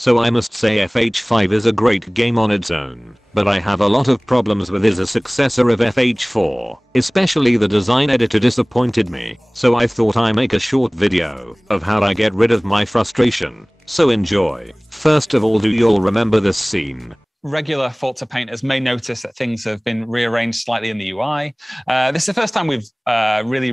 so I must say FH5 is a great game on its own, but I have a lot of problems with it as a successor of FH4, especially the design editor disappointed me, so I thought I make a short video of how I get rid of my frustration, so enjoy. First of all do you all remember this scene? regular Forza painters may notice that things have been rearranged slightly in the UI. Uh, this is the first time we've uh, really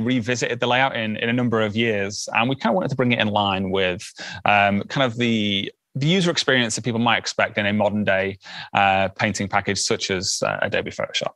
revisited the layout in, in a number of years, and we kind of wanted to bring it in line with um, kind of the the user experience that people might expect in a modern day uh, painting package such as uh, Adobe Photoshop.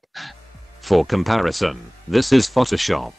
For comparison, this is Photoshop.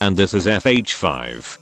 And this is FH5.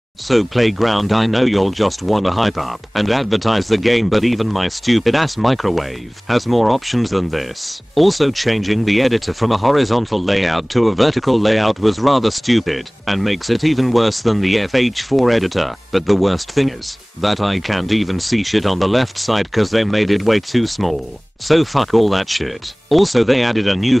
So Playground I know you'll just wanna hype up and advertise the game but even my stupid ass microwave has more options than this. Also changing the editor from a horizontal layout to a vertical layout was rather stupid and makes it even worse than the FH4 editor. But the worst thing is that I can't even see shit on the left side cause they made it way too small. So fuck all that shit. Also they added a new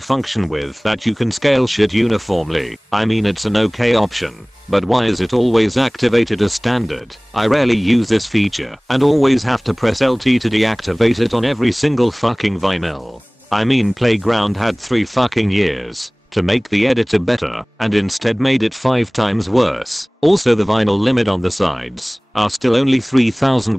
function with that you can scale shit uniformly. I mean it's an okay option, but why is it always activated as standard? I rarely use this feature and always have to press LT to deactivate it on every single fucking vinyl. I mean Playground had 3 fucking years to make the editor better and instead made it 5 times worse. Also the vinyl limit on the sides are still only 3000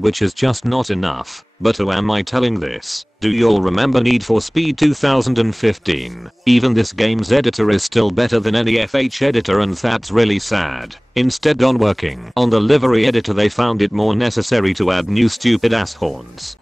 which is just not enough. But who am I telling this? Do y'all remember Need for Speed 2015? Even this game's editor is still better than any FH editor and that's really sad. Instead on working on the livery editor they found it more necessary to add new stupid ass horns.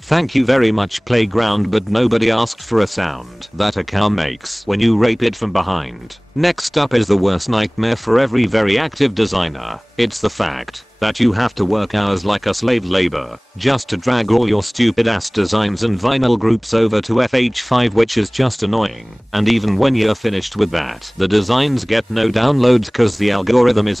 Thank you very much playground but nobody asked for a sound that a cow makes when you rape it from behind. Next up is the worst nightmare for every very active designer. It's the fact that you have to work hours like a slave labor just to drag all your stupid ass designs and vinyl groups over to FH5 which is just annoying. And even when you're finished with that, the designs get no downloads cause the algorithm is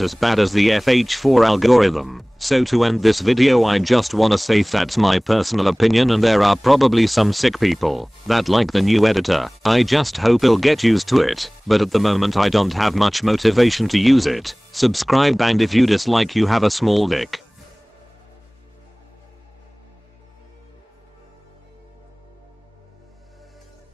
as bad as the FH4 algorithm. So to end this video I just wanna say that's my personal opinion and there are probably some sick people that like the new editor. I just hope he'll get used to it, but at the moment I don't have much motivation to use it. Subscribe and if you dislike you have a small dick.